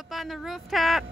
up on the rooftop.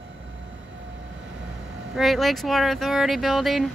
Great Lakes Water Authority building.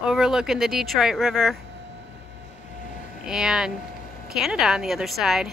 Overlooking the Detroit River. And Canada on the other side.